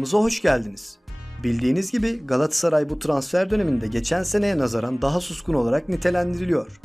Kanalımıza hoş geldiniz. Bildiğiniz gibi Galatasaray bu transfer döneminde geçen seneye nazaran daha suskun olarak nitelendiriliyor.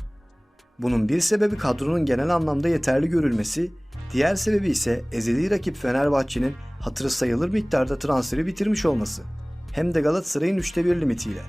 Bunun bir sebebi kadronun genel anlamda yeterli görülmesi, diğer sebebi ise ezeli rakip Fenerbahçe'nin hatırı sayılır miktarda transferi bitirmiş olması. Hem de Galatasaray'ın üçte bir limitiyle.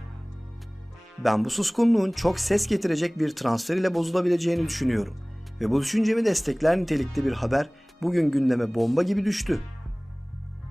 Ben bu suskunluğun çok ses getirecek bir transfer ile bozulabileceğini düşünüyorum. Ve bu düşüncemi destekler nitelikte bir haber bugün gündeme bomba gibi düştü.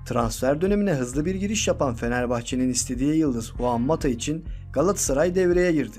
Transfer dönemine hızlı bir giriş yapan Fenerbahçe'nin istediği yıldız Juan Mata için Galatasaray devreye girdi.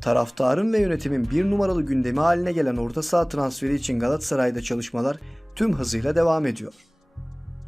Taraftarın ve yönetimin bir numaralı gündemi haline gelen orta saha transferi için Galatasaray'da çalışmalar tüm hızıyla devam ediyor.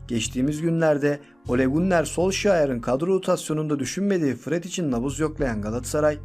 Geçtiğimiz günlerde Ole Gunnar Solskjaer'in kadro rotasyonunda düşünmediği Fred için nabız yoklayan Galatasaray,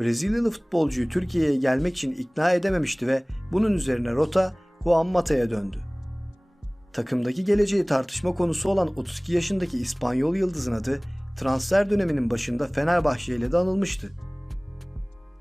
Brezilyalı futbolcuyu Türkiye'ye gelmek için ikna edememişti ve bunun üzerine rota Juan Mata'ya döndü. Takımdaki geleceği tartışma konusu olan 32 yaşındaki İspanyol yıldızın adı transfer döneminin başında Fenerbahçe ile de anılmıştı.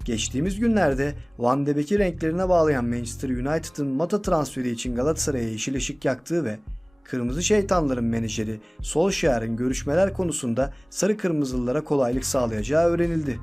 Geçtiğimiz günlerde Van de Beek'i renklerine bağlayan Manchester United'ın Mata transferi için Galatasaray'a yeşil ışık yaktığı ve Kırmızı Şeytanların menajeri Solskjaer'in görüşmeler konusunda sarı kırmızılılara kolaylık sağlayacağı öğrenildi.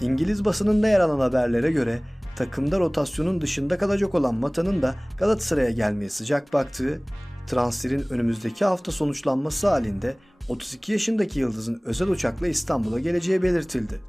İngiliz basınında yer alan haberlere göre takımda rotasyonun dışında kalacak olan Mata'nın da Galatasaray'a gelmeye sıcak baktığı, transferin önümüzdeki hafta sonuçlanması halinde 32 yaşındaki yıldızın özel uçakla İstanbul'a geleceği belirtildi.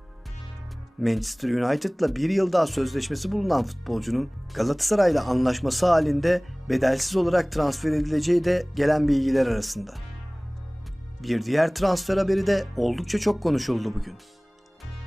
Manchester United'la bir yıl daha sözleşmesi bulunan futbolcunun Galatasaray'la anlaşması halinde bedelsiz olarak transfer edileceği de gelen bilgiler arasında. Bir diğer transfer haberi de oldukça çok konuşuldu bugün.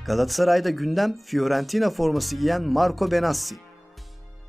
Galatasaray'da gündem Fiorentina forması giyen Marco Benassi.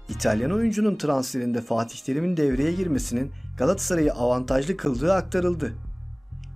İtalyan oyuncunun transferinde Fatih Terim'in devreye girmesinin Galatasaray'ı avantajlı kıldığı aktarıldı.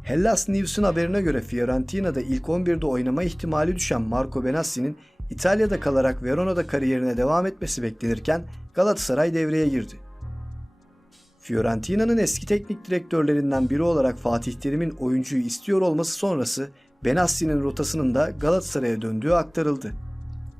Hellas News'un haberine göre Fiorentina'da ilk 11'de oynama ihtimali düşen Marco Benassi'nin İtalya'da kalarak Verona'da kariyerine devam etmesi beklenirken Galatasaray devreye girdi. Fiorentina'nın eski teknik direktörlerinden biri olarak Fatih Terim'in oyuncuyu istiyor olması sonrası Benassi'nin rotasının da Galatasaray'a döndüğü aktarıldı.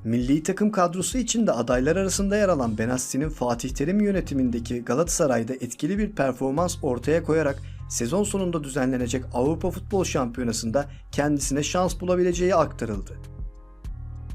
Milli takım kadrosu içinde adaylar arasında yer alan Benassi'nin Fatih Terim yönetimindeki Galatasaray'da etkili bir performans ortaya koyarak sezon sonunda düzenlenecek Avrupa Futbol Şampiyonası'nda kendisine şans bulabileceği aktarıldı.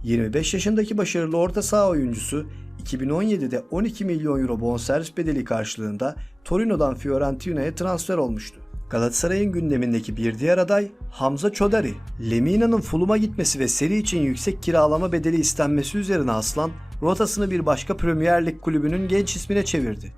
25 yaşındaki başarılı orta saha oyuncusu 2017'de 12 milyon euro bonservis bedeli karşılığında Torino'dan Fiorentina'ya transfer olmuştu. Galatasaray'ın gündemindeki bir diğer aday Hamza Çodari. Lemina'nın Fulham'a gitmesi ve seri için yüksek kiralama bedeli istenmesi üzerine aslan rotasını bir başka Premier Lig kulübünün genç ismine çevirdi.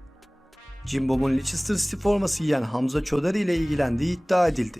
Cimbom'un Leicester City forması giyen Hamza Çodari ile ilgilendiği iddia edildi.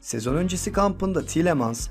Sezon öncesi kampında Tielemans,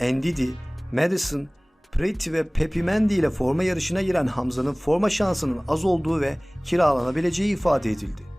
Ndidi, Madison, Preti ve Pepi Mendy ile forma yarışına giren Hamza'nın forma şansının az olduğu ve kiralanabileceği ifade edildi.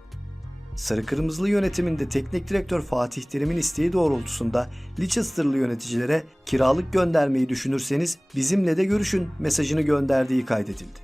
Sarı Kırmızılı yönetiminde teknik direktör Fatih Terim'in isteği doğrultusunda Leicester'lı yöneticilere kiralık göndermeyi düşünürseniz bizimle de görüşün mesajını gönderdiği kaydedildi.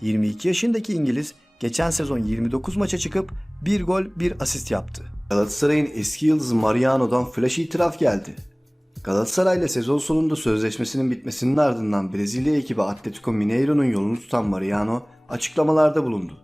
22 yaşındaki İngiliz geçen sezon 29 maça çıkıp 1 gol 1 asist yaptı. Galatasaray'ın eski yıldızı Mariano'dan flash itiraf geldi. Galatasaray ile sezon sonunda sözleşmesinin bitmesinin ardından Brezilya ekibi Atletico Mineiro'nun yolunu tutan Mariano açıklamalarda bulundu.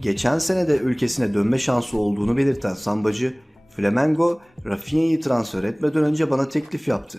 Geçen sene de ülkesine dönme şansı olduğunu belirten Sambacı, Flamengo, Rafinha'yı transfer etmeden önce bana teklif yaptı.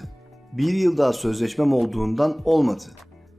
Bir yıl daha sözleşmem olduğundan olmadı.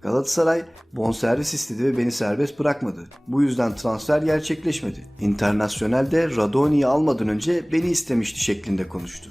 Galatasaray bonservis istedi ve beni serbest bırakmadı. Bu yüzden transfer gerçekleşmedi. İnternasyonel'de Radoni'yi almadan önce beni istemişti şeklinde konuştu.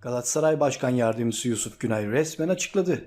Galatasaray Başkan Yardımcısı Yusuf Günay resmen açıkladı.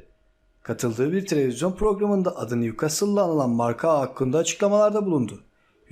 Katıldığı bir televizyon programında adı Newcastle'la anılan marka hakkında açıklamalarda bulundu.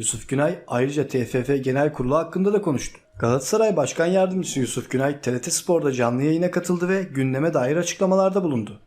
Yusuf Günay ayrıca TFF Genel Kurulu hakkında da konuştu. Galatasaray Başkan Yardımcısı Yusuf Günay TRT Spor'da canlı yayına katıldı ve gündeme dair açıklamalarda bulundu.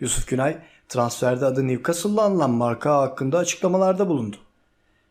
Yusuf Günay transferde adı Newcastle'la anılan marka hakkında açıklamalarda bulundu.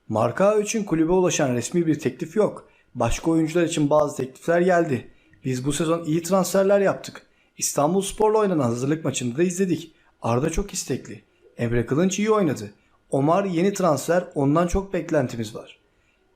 Marka için kulübe ulaşan resmi bir teklif yok. Başka oyuncular için bazı teklifler geldi. Biz bu sezon iyi transferler yaptık. İstanbul Spor'la oynanan hazırlık maçında da izledik. Arda çok istekli. Emre Kılınç iyi oynadı. Omar yeni transfer ondan çok beklentimiz var.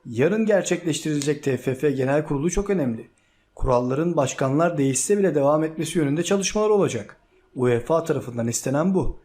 Yarın gerçekleştirilecek TFF Genel Kurulu çok önemli. Kuralların başkanlar değişse bile devam etmesi yönünde çalışmalar olacak. UEFA tarafından istenen bu.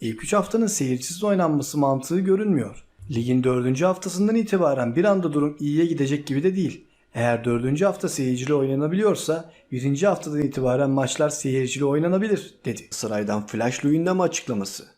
İlk 3 haftanın seyircisiz oynanması mantığı görünmüyor. Ligin 4. haftasından itibaren bir anda durum iyiye gidecek gibi de değil. Eğer dördüncü hafta seyircili oynanabiliyorsa birinci haftadan itibaren maçlar seyircili oynanabilir dedi. Saray'dan Flash Luyendama açıklaması.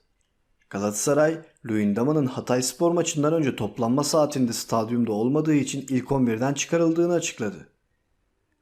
Galatasaray, Luyendama'nın Hatay Spor maçından önce toplanma saatinde stadyumda olmadığı için ilk 11'den çıkarıldığını açıkladı.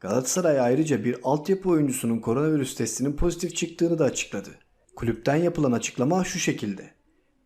Galatasaray ayrıca bir altyapı oyuncusunun koronavirüs testinin pozitif çıktığını da açıkladı. Kulüpten yapılan açıklama şu şekilde.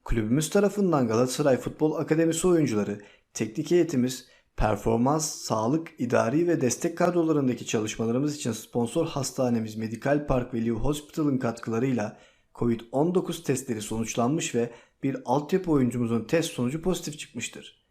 Kulübümüz tarafından Galatasaray Futbol Akademisi oyuncuları, teknik heyetimiz, performans, sağlık, idari ve destek kadrolarındaki çalışmalarımız için sponsor hastanemiz Medical Park Value Hospital'ın katkılarıyla COVID-19 testleri sonuçlanmış ve bir altyapı oyuncumuzun test sonucu pozitif çıkmıştır.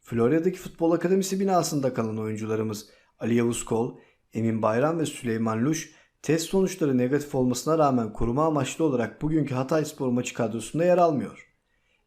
Florya'daki Futbol Akademisi binasında kalan oyuncularımız Ali Yavuz Kol, Emin Bayram ve Süleyman Luş test sonuçları negatif olmasına rağmen koruma amaçlı olarak bugünkü Hatay Spor maçı kadrosunda yer almıyor.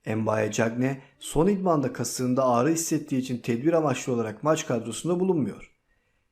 Embaye Cagne son idmanda kasığında ağrı hissettiği için tedbir amaçlı olarak maç kadrosunda bulunmuyor.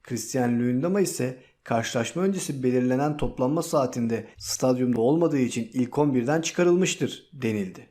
Christian Luyendama ise karşılaşma öncesi belirlenen toplanma saatinde stadyumda olmadığı için ilk 11'den çıkarılmıştır denildi.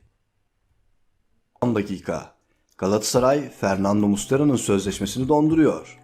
10 dakika. Galatasaray Fernando Muslera'nın sözleşmesini donduruyor.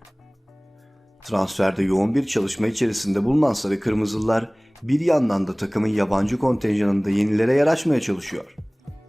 Transferde yoğun bir çalışma içerisinde bulunan Sarı Kırmızılılar bir yandan da takımın yabancı kontenjanında yenilere yer açmaya çalışıyor.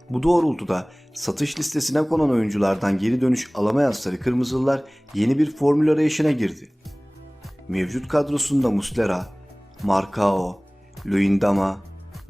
Bu doğrultuda satış listesine konan oyunculardan geri dönüş alamayan Sarı Kırmızılılar yeni bir formül arayışına girdi. Mevcut kadrosunda Muslera, Marcao, Luyendama,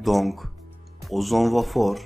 Dong, Ozon Vafor,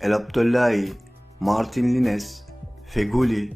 El Abdullahi, Martin Lines, Feguli,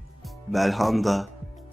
Belhanda,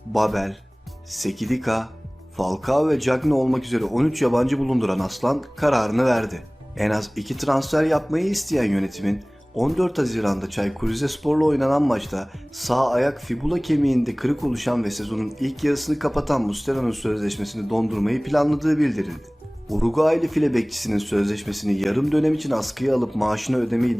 Babel, Sekidika, Falcao ve Cagne olmak üzere 13 yabancı bulunduran Aslan kararını verdi. En az 2 transfer yapmayı isteyen yönetimin 14 Haziran'da Çaykur Rizespor'la oynanan maçta sağ ayak fibula kemiğinde kırık oluşan ve sezonun ilk yarısını kapatan Muslera'nın sözleşmesini dondurmayı planladığı bildirildi. Uruguaylı file bekçisinin sözleşmesini yarım dönem için askıya alıp maaşını ödemeyi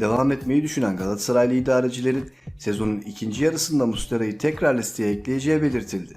devam etmeyi düşünen Galatasaraylı idarecilerin sezonun ikinci yarısında Muslera'yı tekrar listeye ekleyeceği belirtildi.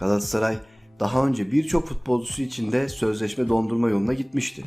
Galatasaray daha önce birçok futbolcusu için de sözleşme dondurma yoluna gitmişti.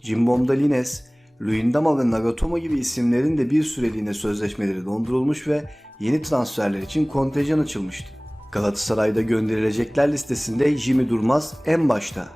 Cimbom'da Lines, Luyendama ve Nagatomo gibi isimlerin de bir süreliğine sözleşmeleri dondurulmuş ve yeni transferler için kontenjan açılmıştı. Galatasaray'da gönderilecekler listesinde Jimmy Durmaz en başta.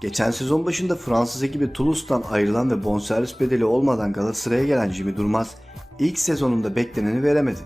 Geçen sezon başında Fransız ekibi Toulouse'dan ayrılan ve bonservis bedeli olmadan Galatasaray'a gelen Jimmy Durmaz ilk sezonunda bekleneni veremedi.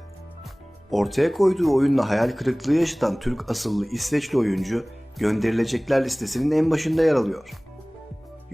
Ortaya koyduğu oyunla hayal kırıklığı yaşatan Türk asıllı İsveçli oyuncu gönderilecekler listesinin en başında yer alıyor.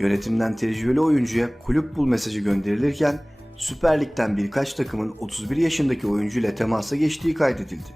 Yönetimden tecrübeli oyuncuya kulüp bul mesajı gönderilirken Süper Lig'den birkaç takımın 31 yaşındaki oyuncuyla temasa geçtiği kaydedildi.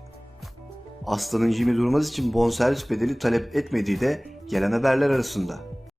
Aslan'ın Jimmy Durmaz için bonservis bedeli talep etmediği de gelen haberler arasında.